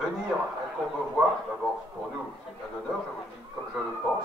Venir à Courbevoie, d'abord pour nous, c'est un honneur, je vous le dis comme je le pense.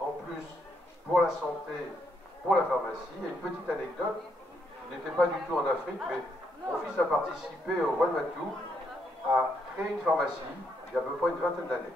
En plus, pour la santé, pour la pharmacie, et une petite anecdote, il n'était pas du tout en Afrique, mais mon fils a participé au Vanuatu à créer une pharmacie il y a à peu près une vingtaine d'années.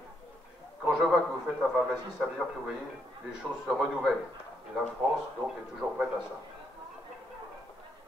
Quand je vois que vous faites la pharmacie, ça veut dire que vous voyez, les choses se renouvellent. Et la France, donc, est toujours prête à ça.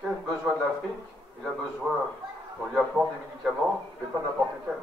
Quel besoin de l'Afrique Il a besoin qu'on apporte des médicaments, mais pas n'importe lesquels.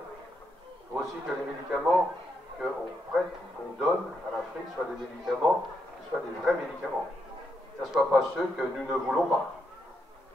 Il faut aussi que les médicaments qu'on prête, qu'on donne à l'Afrique soient des médicaments qui soient des vrais médicaments. Que ce ne soit pas ceux que nous ne voulons pas.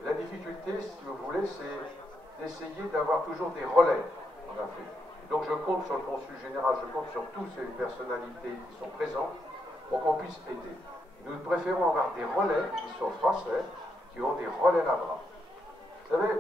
la difficulté, si vous voulez, c'est d'essayer d'avoir toujours des relais en Afrique. donc je compte sur le consul général, je compte sur toutes ces personnalités qui sont présentes pour qu'on puisse aider. Nous préférons avoir des relais qui sont français, qui ont des relais là-bas. Vous savez,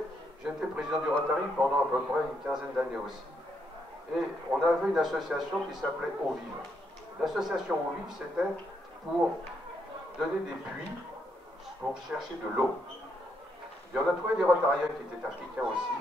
président du Rotary pendant à peu près une quinzaine d'années aussi. Et on avait une association qui s'appelait Eau Vive. L'association Eau Vive, c'était pour donner des puits pour chercher de l'eau. Et on a trouvé des Rotariens qui étaient africains aussi.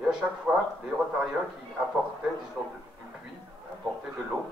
Et à chaque fois, les Rotariens qui apportaient, disons, du puits, apportaient de l'eau,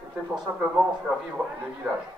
c'était pour simplement faire vivre les villages.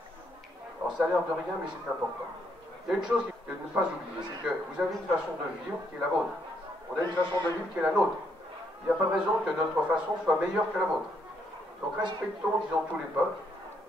Alors ça a l'air de rien, mais c'est important. Il y a une chose que ne pas oublier, c'est que vous avez une façon de vivre qui est la vôtre. On a une façon de vivre qui est la nôtre. Il n'y a pas raison que notre façon soit meilleure que la vôtre. Donc respectons, disons, tous les peuples.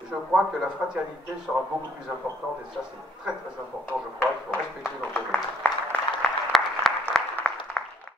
Je crois que la fraternité sera beaucoup plus importante, et ça c'est très très important, je crois, il faut respecter notre vie.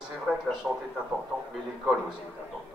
C'est vrai que la santé est importante, mais l'école aussi est importante.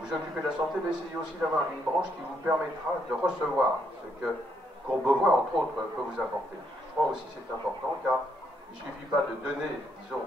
Vous occupez de la santé, mais essayez aussi d'avoir une branche qui vous permettra de recevoir ce que Courbevoie, entre autres, peut vous apporter. Je crois aussi que c'est important, car il ne suffit pas de donner, disons,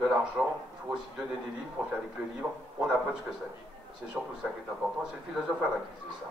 de il faut aussi donner des livres, pour qu'avec le livre, on apprenne ce que c'est. C'est surtout ça qui est important, c'est le philosophe qui dit ça.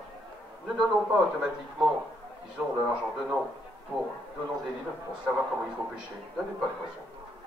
Ne donnons pas automatiquement, disons, de l'argent, donnons, pour, donnons des livres pour savoir comment il faut pêcher. Donnez pas de poisson.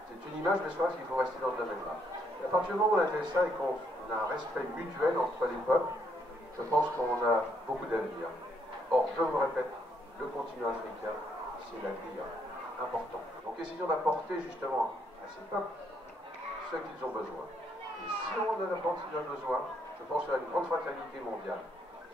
C'est une image, mais c'est qu'il faut rester dans ce domaine-là. À partir du moment où on a fait ça et qu'on a un respect mutuel entre les peuples, je pense qu'on a beaucoup d'avenir. Or, je vous répète, le continent africain, c'est l'avenir important. Donc essayons d'apporter justement à ces peuples ce qu'ils ont besoin. Et si on en apporte ce qu'ils ont besoin, je pense qu'il y a une grande fraternité mondiale.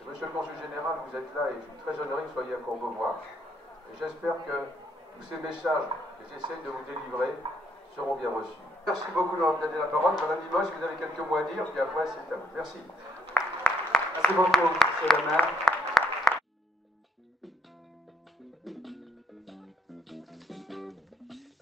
monsieur le consul général, vous êtes là et je suis très honoré que vous soyez à Courbevoie. Et j'espère que tous ces messages que j'essaie de vous délivrer seront bien reçus. Merci beaucoup de m'avoir donné la parole. Madame Limoges, vous avez quelques mots à dire, puis après, c'est à vous. Merci. Merci beaucoup, monsieur le maire.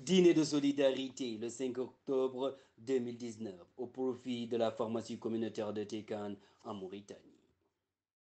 Dîner de solidarité le 5 octobre 2019 au profit de la pharmacie communautaire de Tekan en Mauritanie.